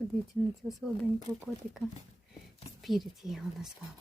Подивіться на цього солоденького котика. Спіріт я його назвала.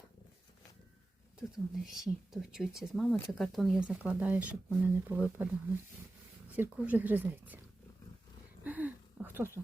Тут вони всі товчуться з мамою. Це картон я закладаю, щоб вони не повипадали. Сірко вже гризеться. А, хто це?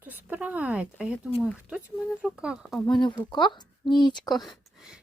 То спрайт. А я думаю, хто це в мене в руках? А в мене в руках нічка,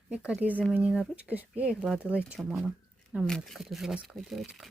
яка лізе мені на ручки, щоб я її гладила і чомала. А в мене така дуже ласкава дівчинка.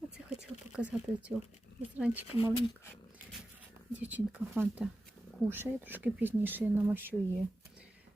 Оце хотіла показати цього зранчика маленького. Дівчинка фанта кушає, трошки пізніше я намащу її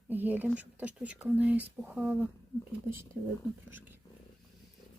гелем, щоб та штучка в неї спухала. Тут, бачите, видно трошки.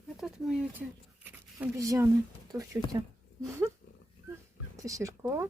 А тут мої оці обізяни товчуться. Це Сірко.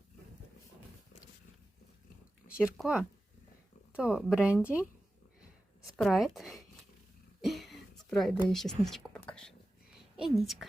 Сірко. То бренді, спрайт. Спрайт, да я сейчас нічку покажу. І нічка.